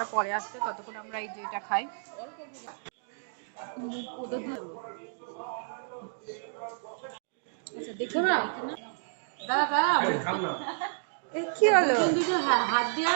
আসছে ততক্ষণ আমরা এই যেটা খাই। আচ্ছা দেখো না দাদা দাদা। এ কি হলো? দুটো হ্যাঁ হাত দিয়া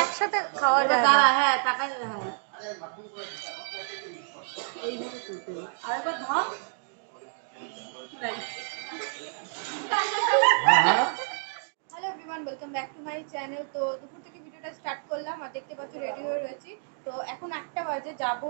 একসাথে খাওয়া যায় না। হ্যাঁ টাকা হ্যাঁ। এইভাবে আরেকবার ধর hello everyone welcome back to my channel তো দুপুর থেকে ভিডিওটা স্টার্ট করলাম আর দেখতে পাচ্ছ রেডি হয়ে রয়েছি তো এখন একটা বাজে যাব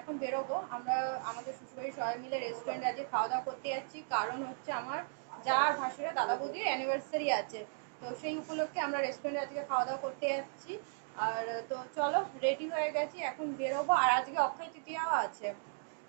এখন বেরোবো। আমরা আমাদের শ্বশুরবাড়ির সবাই মিলে রেস্টুরেন্টে আজকে খাওয়া দাওয়া করতে যাচ্ছি। কারণ হচ্ছে আমার যার ভাসুরে দাদা বৌদির অ্যানিভার্সারি আছে। তো সেই উপলক্ষে আমরা রেস্টুরেন্টে আজকে খাওয়া দাওয়া করতে যাচ্ছি। আর তো চলো রেডি হয়ে গেছি এখন বেরোবো। আর আজকে অক্ষয় তৃতীয়াও আছে।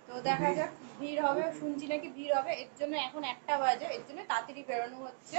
তো দেখা যাক ভিড় হবে। শুনছি নাকি ভিড় হবে। এর জন্য এখন একটা বাজে। এর জন্য তাড়াতাড়ি বেরোনো হচ্ছে।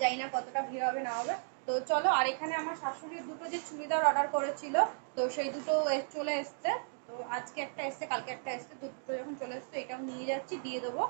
জানি না কতটা ভিড় হবে না হবে। তো চলো আর এখানে আমার শাশুড়ির দুটো যে চুড়িদার অর্ডার করেছিল তো সেই দুটো চলে এসছে। তো আজকে একটা এসছে কালকে একটা এসছে দুটো যখন চলে এসছে এটাও নিয়ে যাচ্ছি দিয়ে দেবো।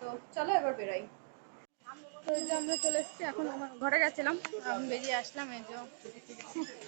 তো চলো এবার বেরোই। যে আমরা চলে এসেছি এখন ঘরে গেছিলাম। আমি বেরিয়ে আসলাম এই যে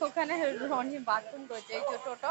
ওখানে রনি বাথরুম করছে এই যে টোটো।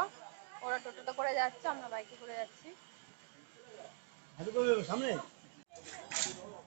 ওরা টোটোতে করে যাচ্ছে আমরা বাইকে করে যাচ্ছি।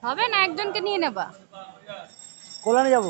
হবে না একজনকে নিয়ে নেবা। কল্যাণে যাব।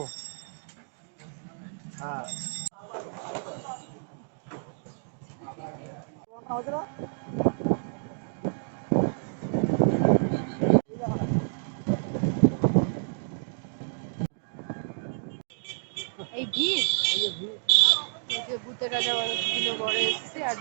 হ্যাঁ। এই ভূতের আর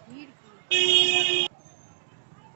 ভিড়।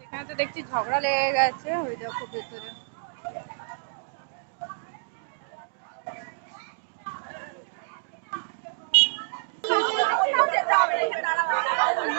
এখানে তো দেখছি ঝগড়া লেগে গেছে ওই দেখো ভেতরে ভূতের রাজা দিলে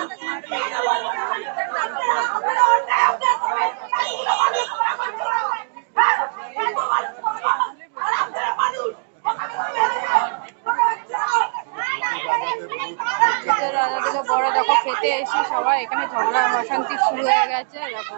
বড় দেখো খেতে এসে সবাই এখানে ঝগড়া অশান্তি শুরু হয়ে গেছে দেখো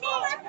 কে এসছে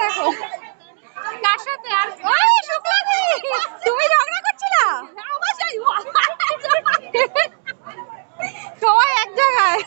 দেখো কার সাথে আর ওই শুক্লাদি তুমি ঝগড়া করছিলা সবাই এক জায়গায়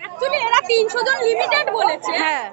অ্যাকচুয়ালি এরা তিনশো জন লিমিটেড বলেছে। হ্যাঁ।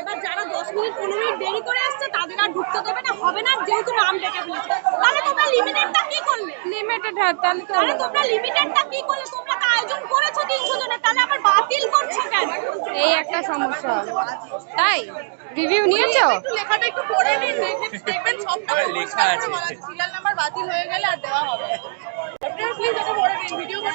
এবার যারা দশ মিনিট পনেরো মিনিট দেরি করে আসছে তাদের আর ঢুকতে দেবে না হবে না যেহেতু নাম ডেকে ফেলেছে। তাহলে তোমরা লিমিটেডটা কি করলে? লিমিটেড হ্যাঁ তাহলে তাহলে তোমরা লিমিটেডটা কি করলে? তোমরা তো আয়োজন করেছ তিনশো জনের তাহলে আবার বাতিল করছ কেন? এই একটা সমস্যা। তাই? রিভিউ নিয়েছো? লেখাটা একটু পড়ে নিন দেখবেন সবটা লেখা আছে সিরিয়াল নাম্বার বাতিল হয়ে গেলে আর দেওয়া হবে প্লিজ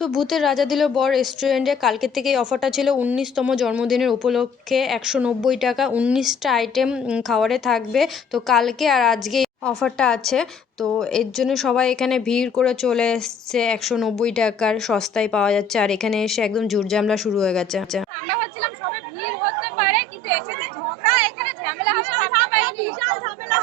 তো ভূতের রাজা দিল বর রেস্টুরেন্টে। কালকে থেকে অফারটা ছিল উনিশতম জন্মদিনের উপলক্ষে একশো নব্বই টাকা। উনিশটা আইটেম খাবারে থাকবে। তো কালকে আর আজকে অফারটা আছে। তো এর জন্য সবাই এখানে ভিড় করে চলে এসছে। একশো নব্বই টাকার সস্তায় পাওয়া যাচ্ছে। আর এখানে এসে একদম জুরজামলা শুরু হয়ে গেছে। আমরা ভাবছিলাম সবে ভিড় হতে পারে, কিন্তু এখানে ঝগড়া এখানে ঝামেলা হবে ভাবতে পারিনি বিশাল ঝামেলা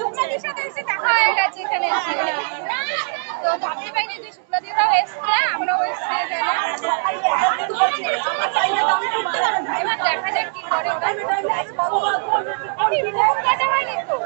শুক্লাদির সাথে এসে দেখা হয়ে গেছে এখানে এসে। তো ভাবতে পারিনি যে শুক্লাদিরাও এসছে আমরাও এসছি এখানে। এবার দেখা যাক কি করে ওরা আমি ফোন কাটা হয়নি তো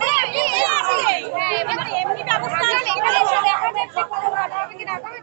হ্যাঁ, এই এসছি। হ্যাঁ, এবার এমনি ব্যবস্থা আছে। এখানে এসে দেখা যাক যে কোনো কাটা হবে কি না হবে তো কিছুই জানা নেই। না, কুপনের গল্প শেষ হয়ে গেছে। কুপন সকালেই কাটা হবে।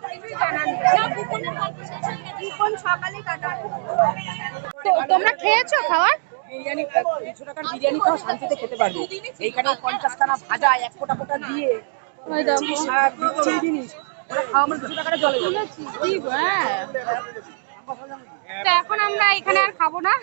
তো তোমরা খেয়েছো খাবার বিরিয়ানি দুশো টাকার বিরিয়ানি শান্তিতে খেতে পারবে এইখানে পঞ্চাশ টাকা ভাজা এক ফোটা ফোটা দিয়ে জিনিস খাওয়া মানে দুশো টাকাটা হ্যাঁ তো এখন আমরা এখানে আর খাব না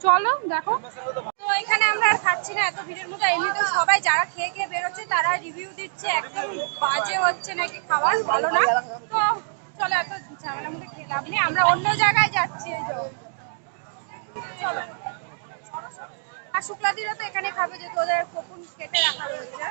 চলো দেখো আমরা খাচ্ছি না এত ভিড়ের মধ্যে। এমনিতে সবাই যারা খেয়ে খেয়ে বেরোচ্ছে, তারা রিভিউ দিচ্ছে, একদম বাজে হচ্ছে নাকি খাবার ভালো না। তো চলো, এত ঝামেলার মধ্যে খেয়ে লাভ নেই। আমরা অন্য জায়গায় যাচ্ছি, এই যে। চলো। আর শুক্লাদিরা তো এখানে খাবে, যেহেতু ওদের কপুন কেটে রাখা রয়েছে।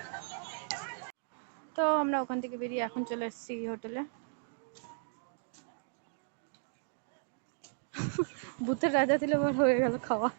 তো আমরা ওখান থেকে বেরিয়ে এখন চলে এসেছি হোটেলে ভূতের রাজা ছিল আমার হয়ে গেল খাওয়া।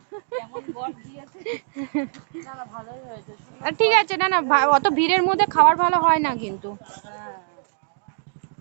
ঠিক আছে না না অত ভিড়ের মধ্যে খাওয়ার ভালো হয় না কিন্তু।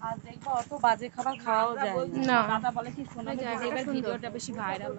আর দেখব অত বাজে খাবার খাওয়াও যায় না। দাদা বলে কি শোনা এই জায়গাটা ভিডিওটা বেশি ভাইরাল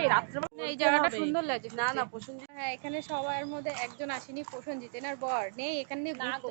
এই রাত্রে এই জায়গাটা সুন্দর লাগছে। না না। প্রসেনজিৎ হ্যাঁ এখানে সবার মধ্যে একজন আসেনি প্রসেনজিৎ এনার বর। নেই এখানে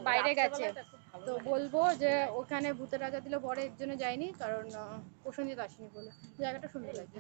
বাইরে গেছে। তো বলব যে ওখানে ভূতের রাজা দিল বরে এর জন্য যায়নি কারণ প্রসেনজিৎ আসেনি বলে। জায়গাটা সুন্দর লাগছে।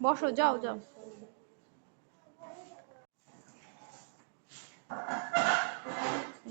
বসো যাও যাও।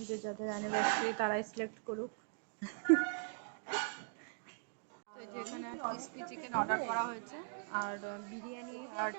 যে যাদের অ্যানিভার্সারি তারাই সিলেক্ট করুক। তো যেখানে ক্রিসপি চিকেন অর্ডার করা হয়েছে, আর বিরিয়ানি আর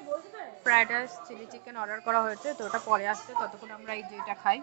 রাইস চিলি চিকেন অর্ডার করা হয়েছে, তো ওটা পরে ততক্ষণ আমরা এই যেটা খাই।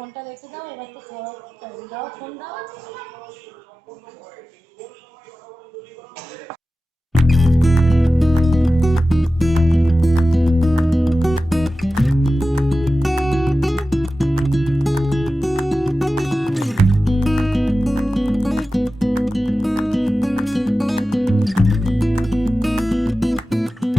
ফোনটা রেখে দাও এবার তো খাওয়া দাও ফোন দাও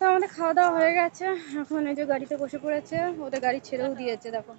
তো আমাদের খাওয়া দাওয়া হয়ে গেছে। এখন এই যে গাড়িতে বসে পড়েছে ওদের গাড়ি ছেড়েও দিয়েছে দেখো।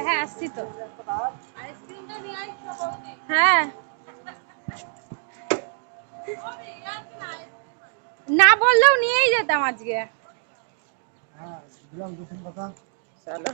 হ্যাঁ আসছি তো। হ্যাঁ। না বললেও নিয়েই যেতাম আজকে। চলো।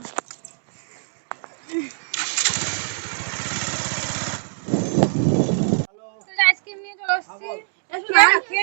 আইসক্রিম নিয়ে চলে আসছি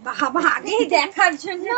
বাবা আগেই দেখার জন্য।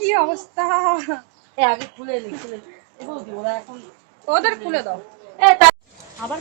কি অবস্থা? আগে খুলে নি খুলে নি। এ বৌদি, ওরা এখন ওদের খুলে দাও।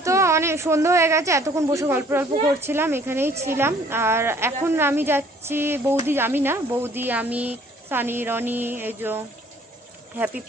তো অনেক সন্ধ্যা হয়ে গেছে এতক্ষণ বসে গল্প গল্প করছিলাম এখানেই ছিলাম। আর এখন আমি যাচ্ছি বৌদি আমি না বৌদি আমি সানি রনি এই যে হ্যাপি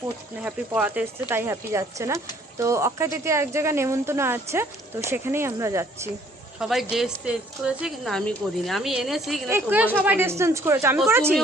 হ্যাপি পড়াতে এসছে তাই হ্যাপি যাচ্ছে না। তো অক্ষয় তৃতীয় এক জায়গায় নেমন্তন্ন আছে তো সেখানেই আমরা যাচ্ছি। সবাই ড্রেস চেঞ্জ করেছে কিন্তু আমি করিনি। আমি এনেছি কিন্তু সবাই করিনি। ডিস্টেন্স করেছে। আমি করেছি।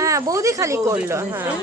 হ্যাঁ বৌদি খালি করল হ্যাঁ।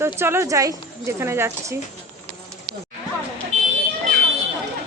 তো চলো যাই যেখানে যাচ্ছি।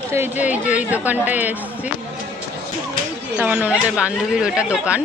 তো এই যে এই যে এই দোকানটায় এসছি। তো আমার ননদের বান্ধবীর ওটা দোকান।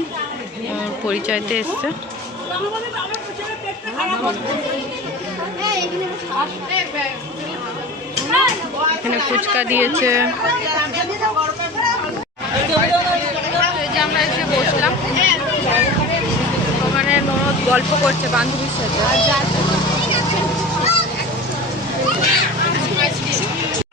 পরিচয়তে এসছে। এখানে ফুচকা দিয়েছে। আমরা এসে বসলাম। ওখানে ননদ গল্প করছে বান্ধবীর সাথে।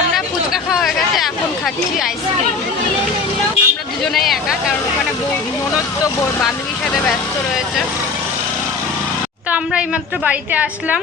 আমরা ফুচকা খাওয়া হয়ে গেছে, এখন খাচ্ছি আইসক্রিম আমরা দুজনেই একা, কারণ ওখানে ননদ তো বান্ধবীর সাথে ব্যস্ত রয়েছে। তো আমরা এইমাত্র বাড়িতে আসলাম।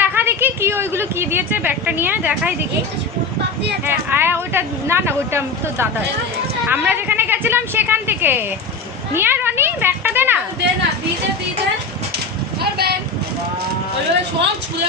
দেখা দেখি কি ওইগুলো কি দিয়েছে ব্যাগটা নিয়ে দেখাই দেখি। হ্যাঁ আয়া ওইটা না না ওইটা তো দাদা আমরা যেখানে গেছিলাম সেখান থেকে। নিয়ে রনি ব্যাগটা দে না। দে না দিয়ে দিয়ে দে আর ব্যাগ। সব ছুঁড়ে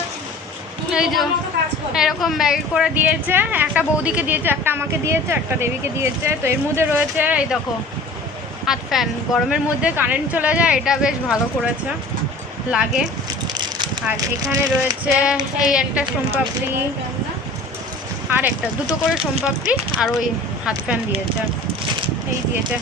এই যে এরকম ব্যাগ করে দিয়েছে। একটা বৌদিকে দিয়েছে একটা আমাকে দিয়েছে একটা দেবীকে দিয়েছে। তো এর মধ্যে রয়েছে এই দেখো হাত ফ্যান গরমের মধ্যে কারেন্ট চলে যায় এটা বেশ ভালো করেছে। লাগে। আর এখানে রয়েছে এই একটা সোমপাপড়ি আর একটা দুটো করে সোমপাপড়ি আর ওই হাত ফ্যান দিয়েছে। এই দিয়েছে।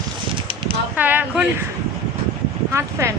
আর এখন হাত ফ্যান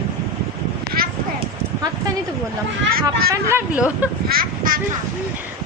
হাত ফ্যানই তো বললাম। হাফ ফ্যান লাগল?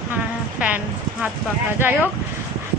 হ্যাঁ ফ্যান হাত পাখা। যাই হোক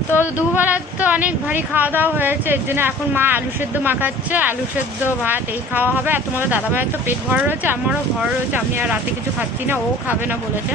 তো দুপুরবেলা তো অনেক ভারী খাওয়া দাওয়া হয়েছে, এর জন্য এখন মা আলু সেদ্ধ মাখাচ্ছে, আলু সেদ্ধ, ভাত, এই খাওয়া হবে। আর তোমাদের দাদাভাইয়ের তো পেট ভরা রয়েছে, আমারও ভর রয়েছে, আমি আর রাতে কিছু খাচ্ছি না, ও খাবে না বলেছে।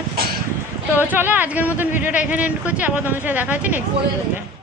তো চলো, আজকের মতন ভিডিওটা এখানে এন্ড করছি, আবার তোমার সাথে দেখা হচ্ছে নেক্সট ভিডিওতে